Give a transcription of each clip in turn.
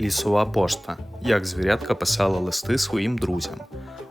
Лісова пошта. Як звірятка писала листи своїм друзям.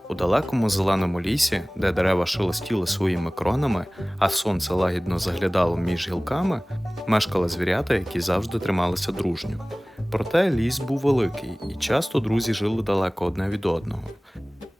У далекому зеленому лісі, де дерева шелестіли своїми кронами, а сонце лагідно заглядало між гілками, мешкали звірята, які завжди трималися дружньо. Проте ліс був великий, і часто друзі жили далеко одне від одного.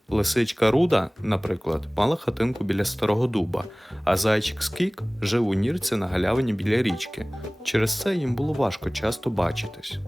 Лисичка Руда, наприклад, мала хатинку біля старого дуба, а зайчик Скік жив у нірці на галявині біля річки. Через це їм було важко часто бачитись.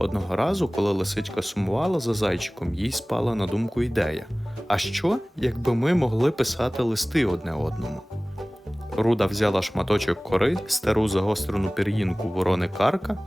Одного разу, коли лисичка сумувала за зайчиком, їй спала на думку ідея. А що, якби ми могли писати листи одне одному? Руда взяла шматочок кори, стару загострену пір'їнку ворони карка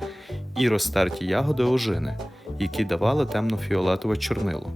і розтерті ягоди ожини, які давали темно-фіолетове чорнило.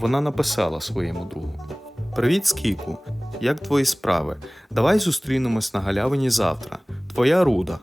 Вона написала своєму другу: Привіт, Скіку! Як твої справи? Давай зустрінемось на галявині завтра. Твоя руда.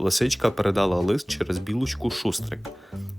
Лисичка передала лист через білочку Шустрик,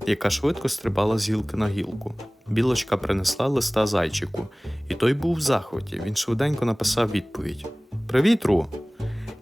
яка швидко стрибала з гілки на гілку. Білочка принесла листа зайчику, і той був в захваті. Він швиденько написав відповідь: Привіт, Ру!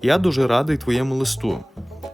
Я дуже радий твоєму листу.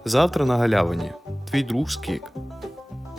Завтра на галявині. Твій друг Скік.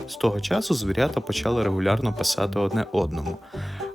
З того часу звірята почали регулярно писати одне одному,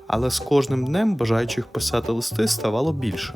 але з кожним днем бажаючих писати листи ставало більше.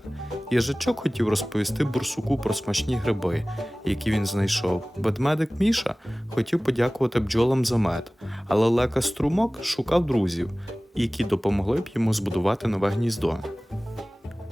Їжачок хотів розповісти бурсуку про смачні гриби, які він знайшов. Ведмедик Міша хотів подякувати бджолам за мед, але лека струмок шукав друзів, які допомогли б йому збудувати нове гніздо.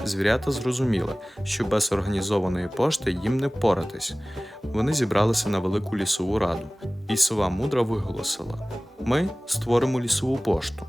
Звірята зрозуміли, що без організованої пошти їм не впоратись. Вони зібралися на велику лісову раду. Лісова мудра виголосила: Ми створимо лісову пошту.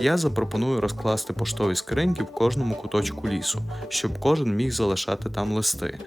Я запропоную розкласти поштові скриньки в кожному куточку лісу, щоб кожен міг залишати там листи.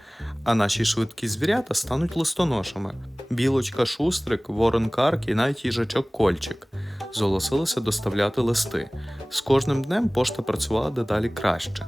А наші швидкі звірята стануть листоношами. Білочка Шустрик, Ворон Карк і навіть їжачок Кольчик зголосилися доставляти листи. З кожним днем пошта працювала дедалі краще.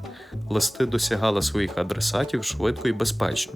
Листи досягали своїх адресатів швидко і безпечно.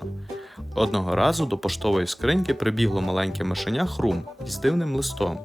Одного разу до поштової скриньки прибігло маленьке мишеня Хрум із дивним листом.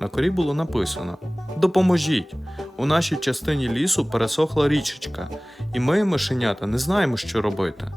На корі було написано: Допоможіть! У нашій частині лісу пересохла річечка, і ми, мишенята, не знаємо, що робити.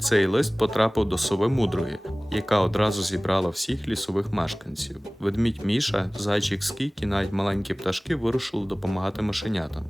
Цей лист потрапив до сови мудрої, яка одразу зібрала всіх лісових мешканців. Ведмідь Міша, зайчик Скік і навіть маленькі пташки вирушили допомагати мишенятам.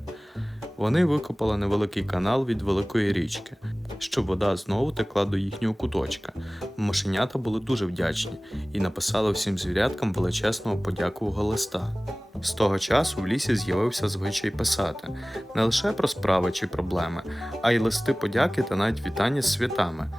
Вони викопали невеликий канал від великої річки, щоб вода знову текла до їхнього куточка. Мишенята були дуже вдячні і написали всім звіряткам величезного подякового листа. З того часу в лісі з'явився звичай писати не лише про справи чи проблеми, а й листи подяки та навіть вітання з святами.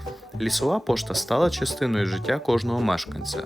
Лісова пошта стала частиною життя кожного мешканця.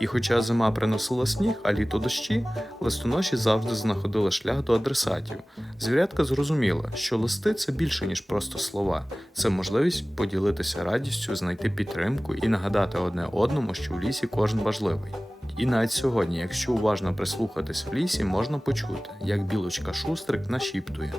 І хоча зима приносила сніг, а літо дощі, листоноші завжди знаходили шлях до адресатів. Звірятка зрозуміла, що листи це більше, ніж просто слова, це можливість поділитися радістю, знайти підтримку і нагадати одне одному, що в лісі кожен важливий. І навіть сьогодні, якщо уважно прислухатись в лісі, можна почути, як білочка шустрик нашіптує.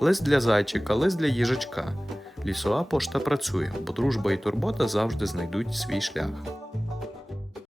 Лист для зайчика, лист для їжачка. Лісова пошта працює, бо дружба і турбота завжди знайдуть свій шлях.